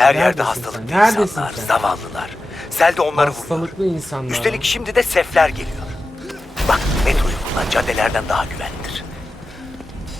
Her yerde hastalıklı sen? Neredesin insanlar, sen? zavallılar. Sel de onları vuruyor. Hastalıklı insanlar. Üstelik şimdi de sefler geliyor. Bak metroyu kullan caddelerden daha güvenlidir.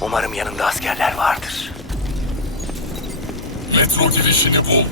Umarım yanında askerler vardır. Metro girişini bul.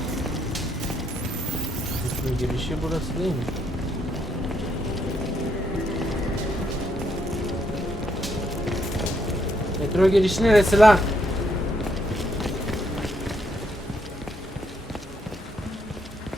Metro girişi burası değil mi? Metro girişi neresi lan?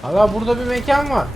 Hala burada bir mekan var.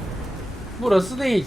Burası değil.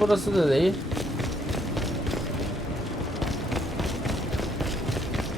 Burası da değil.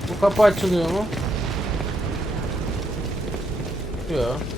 Bu kapı açılıyor mu? Yok.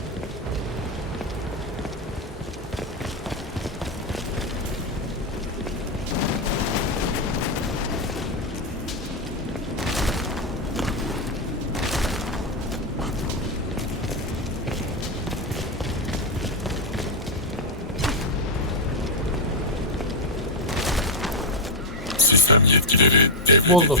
Yetkileri devredildi. Buldum.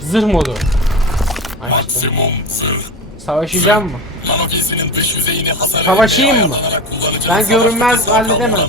Zırh modu. Açtım. Maksimum zırh. Savaşacağım mı? Nanofizinin dış yüzeyini hasar Savaşayım mı? Ben görünmez halledemem.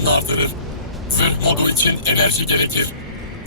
Zırh modu için enerji gerekir.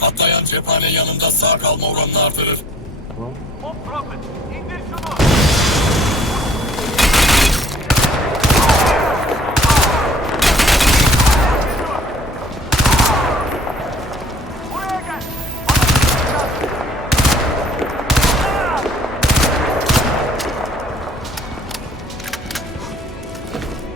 Patlayan cephane yanında sağ kalma oranını artırır.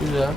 Güzel.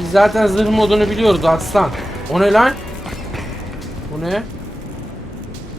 Biz zaten zırh modunu biliyoruz aslan. O ne lan? Bu ne?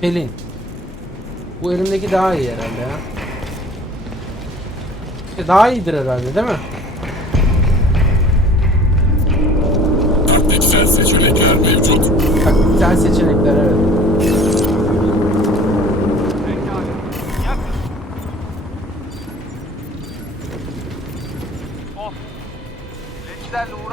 Pelin. Bu elimdeki daha iyi herhalde ya. İşte daha iyidir herhalde değil mi?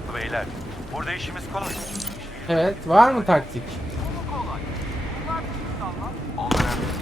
Haklı beyler. Burada işimiz kolay. Evet var mı taktik?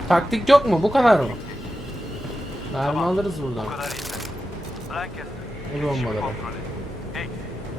Taktik yok mu? Bu kadar mı? Mermi alırız buradan. Bu kadar. Lancaster. Ne işimi bombaları?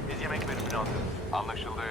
biz yemek bölümünü alıyoruz. anlaşıldı.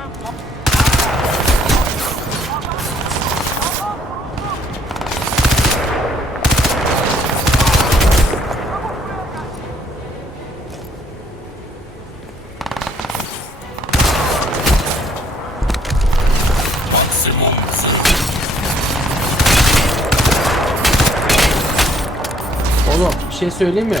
Şey söyleyeyim mi?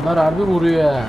Bunlar harbi vuruyor ha.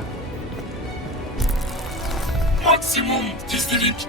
Maksimum gizlilik.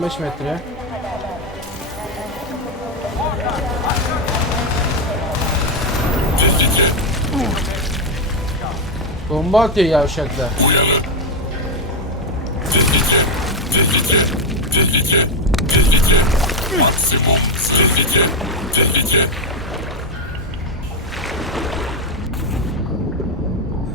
95 metre. Tehlike. Bomba atıyor yavşaklar. Uyanın. Tehlike. Tehlike. Tehlike. Tehlike. Maksimum tehlike. Tehlike.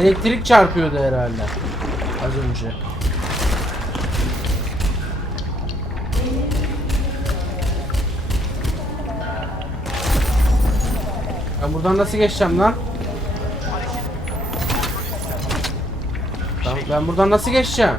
Elektrik çarpıyordu herhalde. Az önce. Ben buradan nasıl geçeceğim lan? Ben, ben buradan nasıl geçeceğim?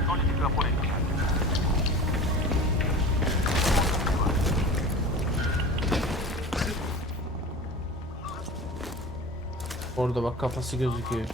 Orada bak kafası gözüküyor.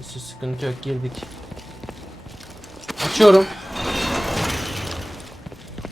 Hiç sıkıntı yok girdik. Açıyorum.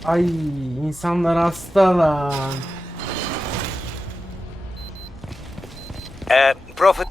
Ay insanlar hasta lan. Ee, Prophet,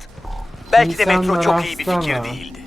belki de metro çok iyi bir fikir mı? değildi.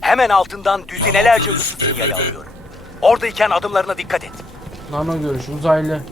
Hemen altından düzinelerce ısı sinyali alıyor. Oradayken adımlarına dikkat et. Nano görüş uzaylı.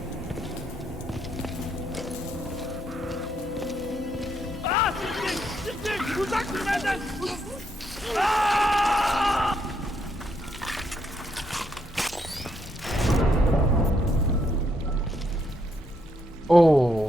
Oo.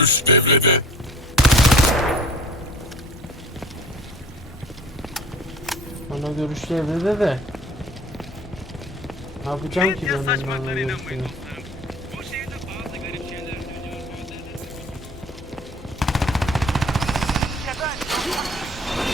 Görüş devrede. Nano görüşlü evrede de. Ne yapacağım ki ben onun nano görüşünü?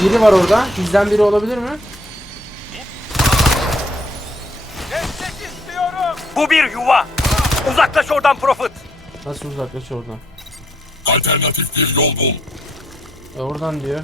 Biri var orada. Bizden biri olabilir mi? Destek istiyorum. Bu bir yuva. Uzaklaş oradan Prophet. Nasıl uzaklaş oradan? Alternatif bir yol bul. E oradan diyor.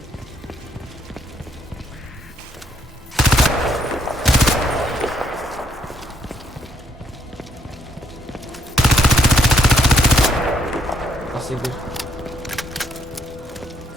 Nasıl gir?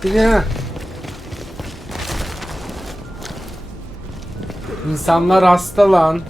Gir İnsanlar hasta lan.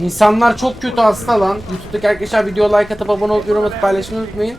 İnsanlar çok kötü hasta lan. YouTube'daki arkadaşlar video like atıp abone olup yorum atıp paylaşmayı unutmayın.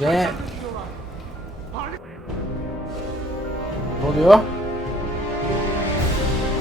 Ve Ne oluyor?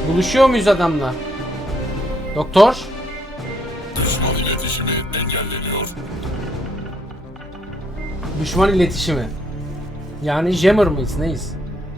Buluşuyor muyuz adamla? Doktor? Düşman iletişimi engelleniyor. Düşman iletişimi. Yani jammer mıyız? Neyiz?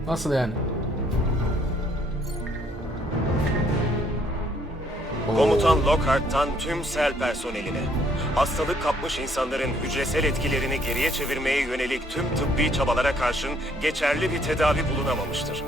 Nasıl yani? Komutan Lockhart'tan tüm sel personeline. Hastalık kapmış insanların hücresel etkilerini geriye çevirmeye yönelik tüm tıbbi çabalara karşın geçerli bir tedavi bulunamamıştır.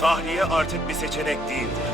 Tahliye artık bir seçenek değildir.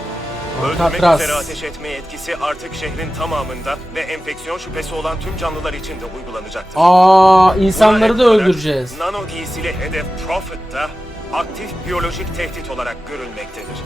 Öldürmek üzere ateş etme etkisi artık şehrin tamamında ve enfeksiyon şüphesi olan tüm canlılar için de uygulanacaktır. Aa, insanları da öldüreceğiz. Nano giysili hedef Prophet da aktif biyolojik tehdit olarak görülmektedir.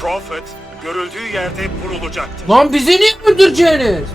Prophet görüldüğü yerde vurulacaktır. Lan bizi niye öldüreceksiniz?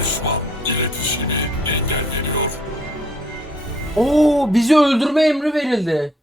Düşman iletişimi engelleniyor. Oo, bizi öldürme emri verildi.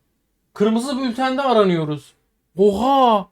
Kırmızı bültende aranıyoruz. Oha!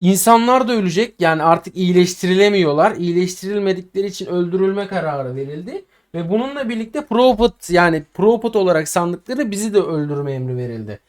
İnsanlar da ölecek. Yani artık iyileştirilemiyorlar. İyileştirilmedikleri için öldürülme kararı verildi. Ve bununla birlikte Prophet yani Prophet olarak sandıkları bizi de öldürme emri verildi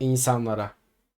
insanlara.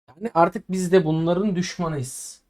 Yani artık biz de bunların düşmanıyız.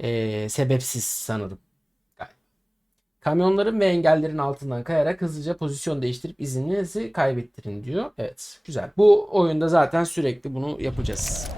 Ee, sebepsiz sanırım. Kamyonların ve engellerin altından kayarak hızlıca pozisyon değiştirip izinizi kaybettirin diyor. Evet güzel. Bu oyunda zaten sürekli bunu yapacağız.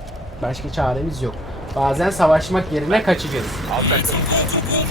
Başka çaremiz yok. Bazen savaşmak yerine kaçacağız.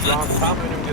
Şu an tam önümde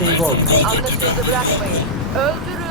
duruyor. Gold. Anlaşıldı bırakmayın. Öldürün.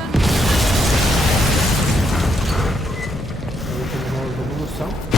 Bunu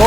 Oo,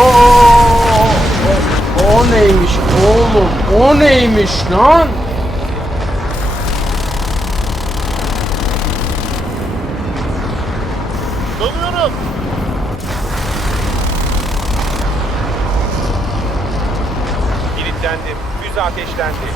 o, o neymiş oğlum? O neymiş lan? Dalıyorum. Kilitlendim. Füze ateşlendi.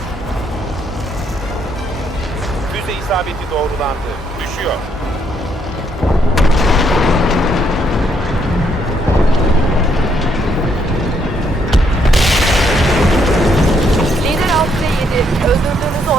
Füze isabeti doğrulandı. Düşüyor.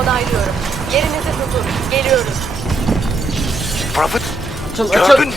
Onaylıyorum. Yerinizi tutun. Geliyoruz. Prophet, Açıl açıl. gördün mü?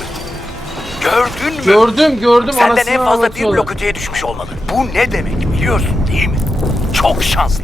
Gördün mü? Gördüm gördüm Senden anasını en fazla bir ağlatıyorlar. düşmüş olmalı. Bu ne demek biliyorsun değil mi? Çok şanslı.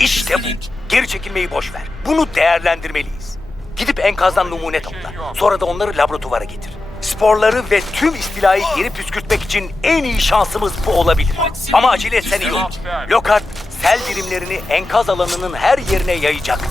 İşte bu. Geri çekilmeyi boş ver. Bunu değerlendirmeliyiz. Gidip enkazdan numune topla. Sonra da onları laboratuvara getir. Sporları ve tüm istilayı geri püskürtmek için en iyi şansımız bu olabilir. Ama acele etsen iyi olur. Lockhart, sel birimlerini enkaz alanının her yerine yayacaktır.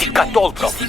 Dikkatli ol Prof.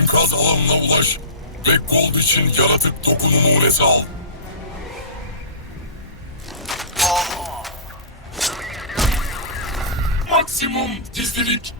Enkaz alanına ulaş ve Gold için yaratık doku numunesi al. Maksimum gizlilik.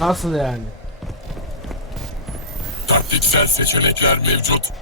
Nasıl yani? Taktiksel seçenekler mevcut.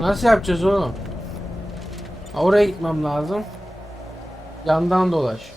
Nasıl yapacağız oğlum? Ha, oraya gitmem lazım. Yandan dolaş.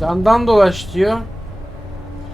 Yandan dolaş diyor.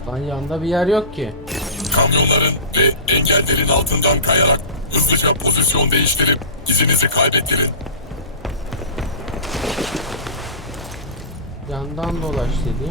Lan yanda bir yer yok ki. Kamyonların ve engellerin altından kayarak hızlıca pozisyon değiştirip izinizi kaybettirin. Yandan dolaş dedi.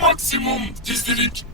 Maksimum gizlilik.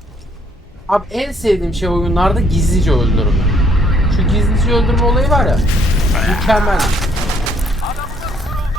Abi en sevdiğim şey oyunlarda gizlice öldürme. Şu gizlice öldürme olayı var ya. Mükemmel.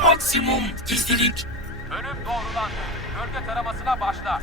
Maksimum gizlilik. Önüm doğrulandı. Bölge taramasına başla.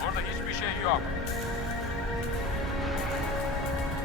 Burada hiçbir şey yok.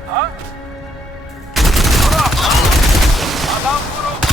Ha? Adam vuruldu.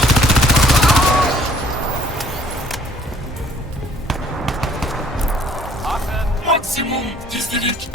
Maksimum gizlilik.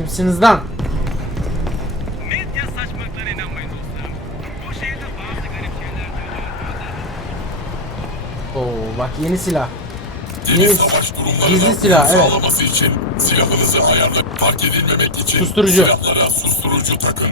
Kimsiniz lan? Medya saçmalıklarına inanmayın dostlarım. Bu şehirde bazı garip şeyler dönüyor. Oo bak yeni silah. Yeni savaş durumlarına gizli silah, evet. sağlaması için silahınızı ayarlayıp fark edilmemek için Susturucu. silahlara susturucu takın.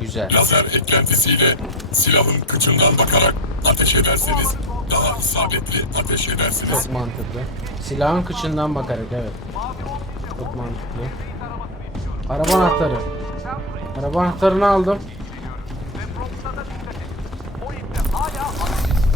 Güzel. Lazer eklentisiyle silahın kıçından bakarak ateş ederseniz daha isabetli ateş edersiniz. Çok mantıklı. Silahın kıçından bakarak evet. Çok mantıklı. Araba anahtarı. Araba anahtarını aldım.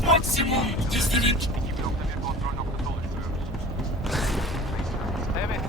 Maksimum gizlilik. Evet.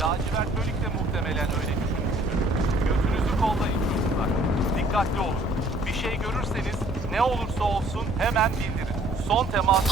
Lacivert bölük de muhtemelen öyle düşünmüştür. Gözünüzü kollayın çocuklar. Dikkatli olun. Bir şey görürseniz ne olursa olsun hemen bildirin. Son temas.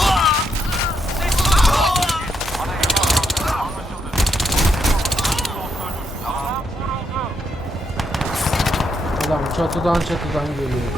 Adam çatıdan çatıdan geliyor.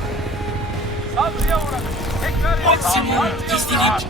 Saldırıya uğradı. Tekrar Maksimum gizlilik.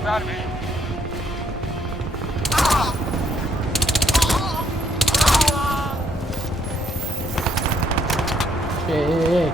Şey,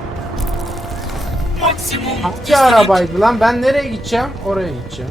Maksimum hangi arabaydı lan? Ben nereye gideceğim? Oraya gideceğim.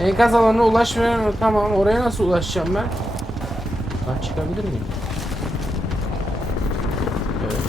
Enkaz alanına ulaşmaya tamam. Oraya nasıl ulaşacağım ben? Ben çıkabilir miyim? Evet.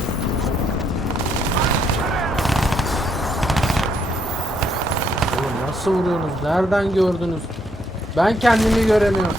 Oğlum nasıl vuruyorsunuz? Nereden gördünüz? Ben kendimi göremiyorum.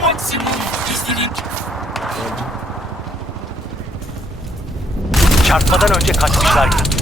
Maksimum gizlilik. Çarpmadan önce kaçmışlar görünüyor.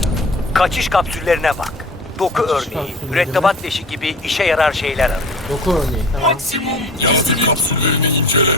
Kaçış kapsüllerine bak. Doku örneği, kapsülleri mürettebat leşi gibi işe yarar şeyler arıyor. Doku örneği tamam. Maksimum gizlilik. kapsüllerini incele.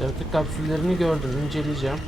Yaratık kapsüllerini gördüm. inceleyeceğim.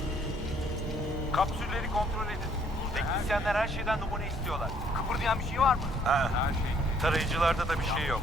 Teknisyenler her şeyden numune istiyorlar. Kıpırdayan bir şey var mı? He. Her şey. Tarayıcılarda da bir şey yok.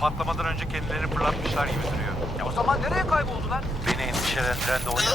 Patlamadan önce kendilerini fırlatmışlar gibi duruyor. Ya o zaman nereye kayboldular? Beni endişelendiren de o ya.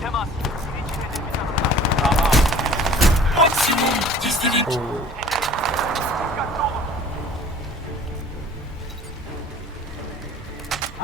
Temas. Sinir kilidi bir tanımlar. Tamam. Maksimum gizlilik.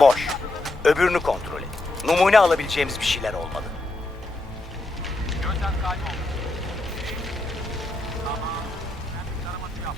Boş. Öbürünü kontrol et. Numune alabileceğimiz bir şeyler olmalı. Gözden kayboldu. Tamam. Sen bir taraması yap.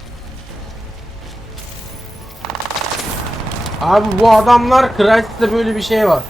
Abi bu adamlar Crysis'te böyle bir şey var.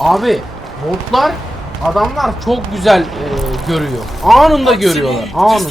Abi botlar adamlar çok güzel e, görüyor. Anında görüyorlar. Anında.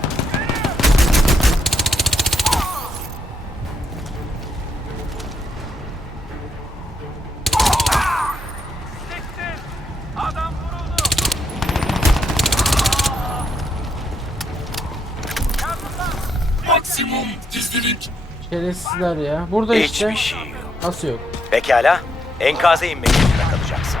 Şerefsizler ya. Burada işte. Hiçbir şey yok. Nasıl yok? Pekala. Enkaza inmek zorunda kalacaksın.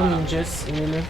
Mı ineceğiz? İnelim.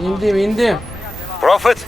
İndim indim. Prophet,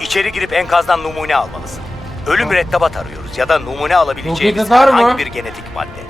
içeri girip enkazdan numune almalısın. Ölü mürettebat arıyoruz ya da numune alabileceğimiz Roket atar mı? herhangi bir genetik madde.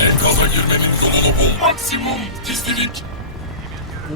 Enkaza girmenin yolunu bul. Maksimum gizlilik.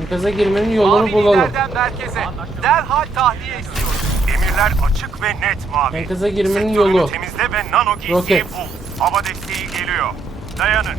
İnkaza girmenin yolunu bulalım. liderden merkeze. Derhal tahliye istiyoruz. Emirler açık ve net mavi. Enkaza girmenin Sektörünü yolu. Temizle ve nano giysiyi Roket. bul. Hava desteği geliyor. Dayanın.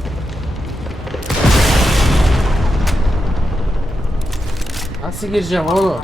Nasıl gireceğim oğlum?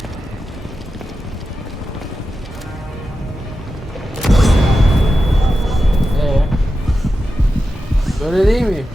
Böyle değil miyim?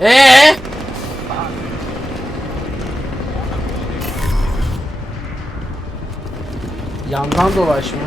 Ee? Yandan dolaşma.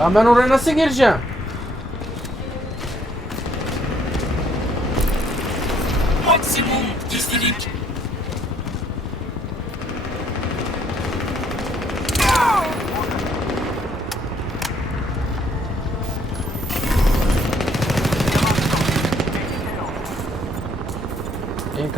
Lan ben oraya nasıl gireceğim?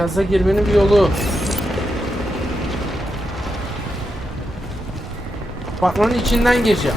Enkaza girmenin bir yolu. Apartmanın içinden gireceğim.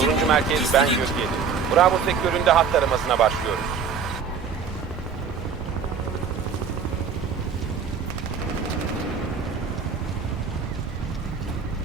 Turuncu merkez ben Gökyedi. Bravo sektöründe hat aramasına başlıyoruz.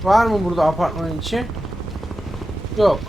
Var mı burada apartmanın içi? Yok.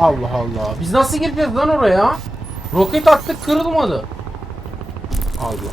Allah Allah. Biz nasıl gireceğiz lan oraya? Roket attık kırılmadı. Allah.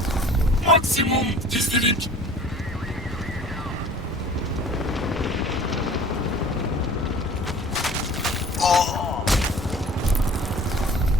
Maksimum gizlilik.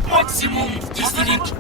Maksimum gizlilik.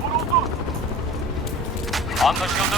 Anlaşıldı.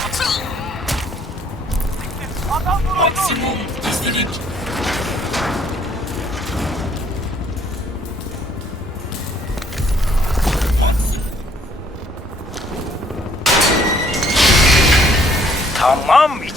Maksimum gizlilik.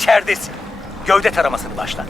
İçeridesin. Gövde taramasını başlat.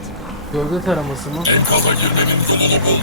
Gövde taraması mı? Enkaza girmenin yolunu bul.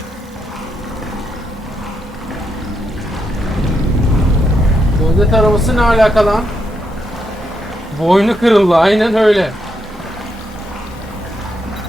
Gövde taraması ne alaka lan? Boynu kırıldı aynen öyle.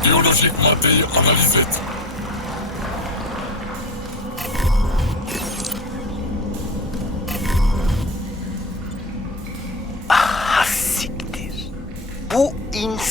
Biyolojik maddeyi analiz et.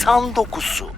İnsan dokusu.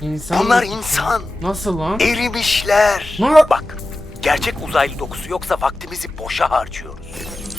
İnsan Bunlar insan. Nasıl lan? Erimişler. Ne? Bak, gerçek uzaylı dokusu yoksa vaktimizi boşa harcıyoruz.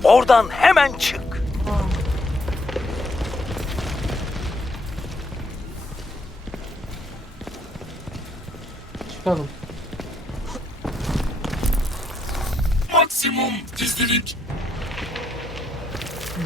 Oradan hemen çık. Çıkalım. Maksimum gizlilik.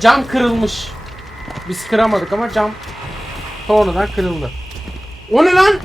Cam kırılmış. Biz kıramadık ama cam Sonradan kırıldı. O ne lan?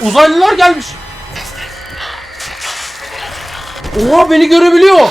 Uzaylılar gelmiş. Oha beni görebiliyor.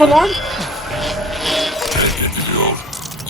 Ne lan?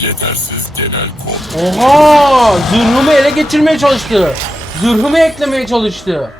Yetersiz genel kod. Oha! Zırhımı ele geçirmeye çalıştı. Zırhımı eklemeye çalıştı.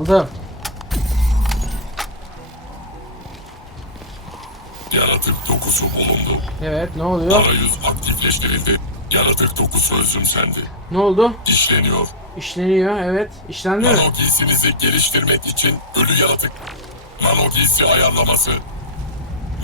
Aldım. Yaratık dokusu bulundu. Evet ne oluyor? Arayüz aktifleştirildi. Yaratık dokusu özümsendi. Ne oldu? İşleniyor. İşleniyor evet. İşlendi mi? Nano giysinizi geliştirmek için ölü yaratık. Nano giysi ayarlaması.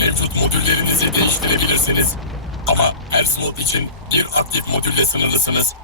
Mevcut modüllerinizi değiştirebilirsiniz. Ama her slot için bir aktif modülle sınırlısınız.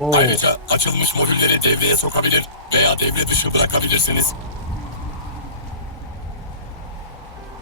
Oo. Ayrıca açılmış modülleri devreye sokabilir veya devre dışı bırakabilirsiniz.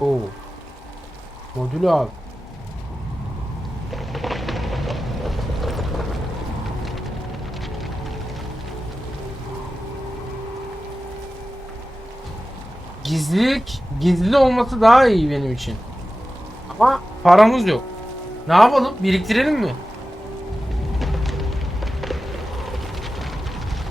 Oo. Modülü al. Gizlilik, gizli olması daha iyi benim için. Ama paramız yok. Ne yapalım? Biriktirelim mi?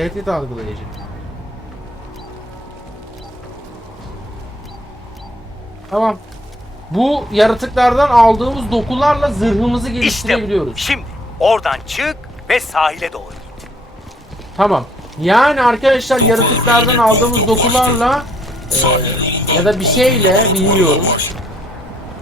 Tehdit algılayıcı. Tamam. Bu yaratıklardan aldığımız dokularla zırhımızı İşte geliştirebiliyoruz. Şimdi oradan çık ve sahile doğru git. Tamam. Yani arkadaşlar yaratıklardan aldığımız dokularla yolunda ya da bir şeyle, bilmiyorum.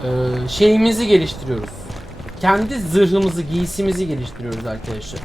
e, şeyimizi geliştiriyoruz. Kendi zırhımızı, giysimizi geliştiriyoruz arkadaşlar.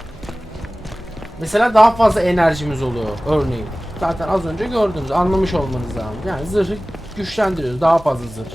Mesela daha fazla enerjimiz oluyor örneğin. Zaten az önce gördünüz, anlamış olmanız lazım. Yani zırhı güçlendiriyoruz, daha fazla zırh.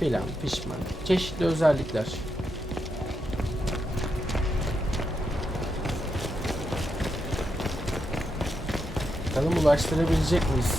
Filan, pişman. Çeşitli özellikler. Bakalım ulaştırabilecek miyiz?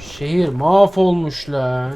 Şehir mahvolmuş lan.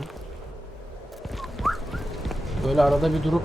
Böyle arada bir durup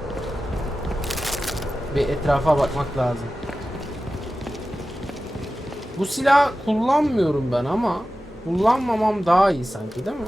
bir etrafa bakmak lazım. Bu silah kullanmıyorum ben ama kullanmamam daha iyi sanki değil mi?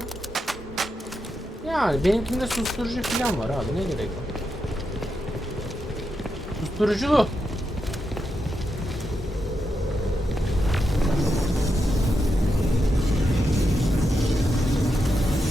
Yani benimkinde susturucu falan var abi ne gerek var? Susturuculu.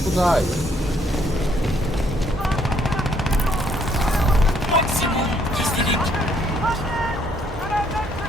Bu daha iyi.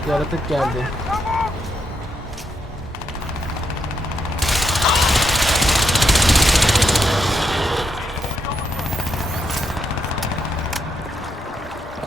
Yaratık geldi.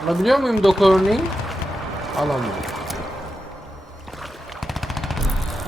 Alabiliyor muyum doku? Alamıyorum.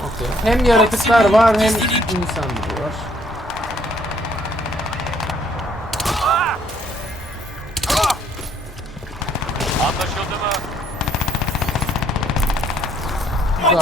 Okey. Hem yaratıklar var hem insan var.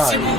Bu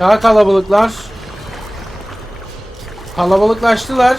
Daha kalabalıklar. Kalabalıklaştılar.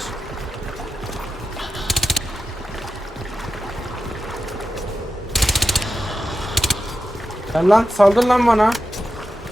Gel lan saldır lan bana.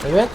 Evet.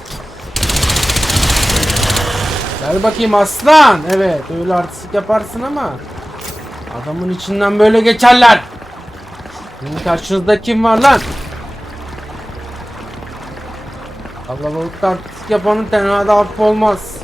Gel bakayım aslan. Evet öyle artistik yaparsın ama adamın içinden böyle geçerler. Şimdi karşınızda kim var lan? Kalabalıkta artistik yapanın tenhada affı olmaz.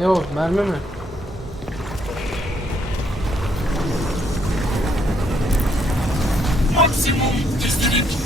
Yo mermi mi? Maksimum gizlilik.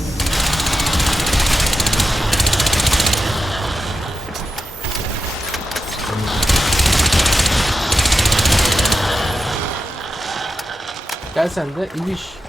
Gel sen de ibiş.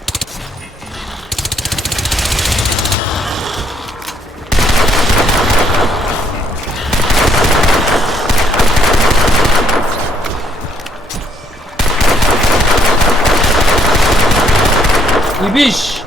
İbiş.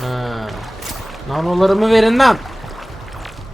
Ha. Nanolarımı verin lan.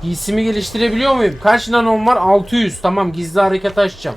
Giysimi geliştirebiliyor muyum? Kaç nanom var? 600. Tamam gizli hareket açacağım.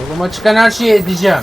Yoluma çıkan her şeyi edeceğim.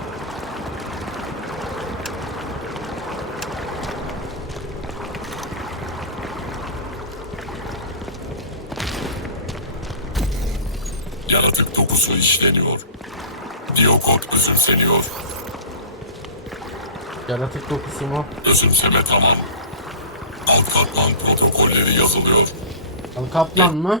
Kaplan mı?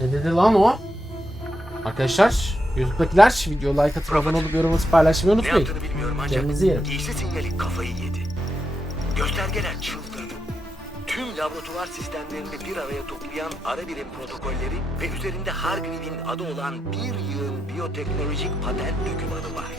Ne dedi lan o? Arkadaşlar YouTube'dakiler video like atıp abone olup yorumunuzu paylaşmayı Ne unutmayın. yaptığını bilmiyorum ancak Kendinize giysi sinyali kafayı yedi. Göstergeler çıldırdı. Tüm laboratuvar sistemlerini bir araya toplayan ara birim protokolleri ve üzerinde Hargreave'in adı olan bir yığın biyoteknolojik patent dokümanı var.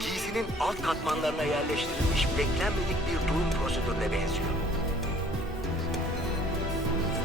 Giysinin alt katmanlarına yerleştirilmiş beklenmedik bir durum prosedürüne benziyor.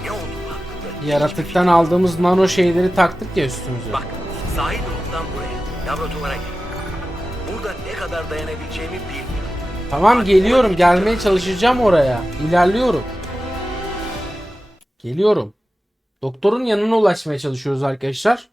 Ne olduğu hakkında hiçbir Yaratıktan aldığımız nano şeyleri taktık ya üstümüze. Bak sahil yolundan buraya, laboratuvara gel. Burada ne kadar dayanabileceğimi bilmiyorum. Tamam geliyorum. Gelmeye çalışacağım oraya. İlerliyorum. Geliyorum. Doktorun yanına ulaşmaya çalışıyoruz arkadaşlar.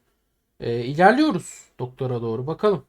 Ee, ilerliyoruz doktora doğru. Bakalım.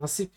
Nasip.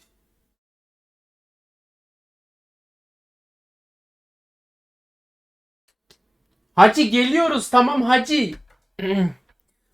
Hacı geliyoruz. Tamam Hacı.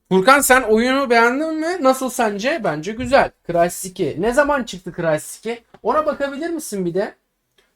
Furkan sen oyunu beğendin mi? Nasıl sence? Bence güzel. Crysis 2. Ne zaman çıktı Crysis 2? Ona bakabilir misin bir de?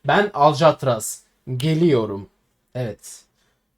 Ben Alcatraz. Geliyorum. Evet.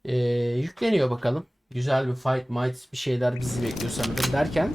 Ee, yükleniyor bakalım. Güzel bir fight might bir şeyler bizi bekliyor sanırım derken.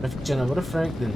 Trafik canavarı Franklin.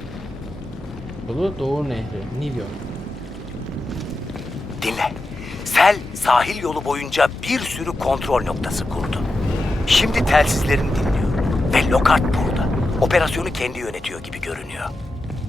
Yolu Doğu Nehri. New. Dinle. Sel sahil yolu boyunca bir sürü kontrol noktası kurdu. Şimdi telsizlerini dinliyor. Ve Lockhart burada. Operasyonu kendi yönetiyor gibi görünüyor.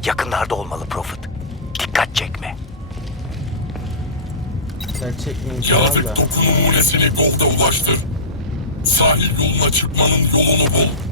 Yakınlarda olmalı Prophet. Dikkat çekme. Falan Yaratık da. doku numunesini Gold'a ulaştır. Sahil yoluna çıkmanın yolunu bul.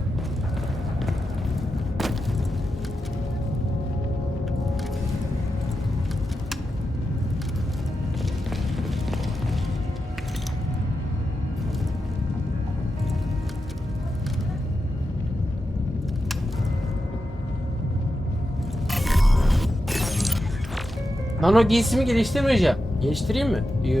Nano giysimi geliştirmeyeceğim. Geliştireyim mi? Yo.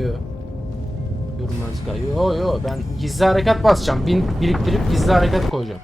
Yorumlarınızı Yo yo ben gizli harekat basacağım. Bin biriktirip gizli harekat koyacağım.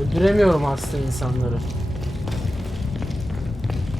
Öldüremiyorum hasta insanları.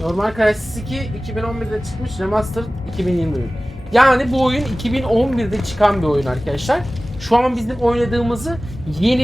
Normal Crysis 2 2011'de çıkmış, Remastered 2021. Yani bu oyun 2011'de çıkan bir oyun arkadaşlar. Şu an bizim oynadığımızı yeni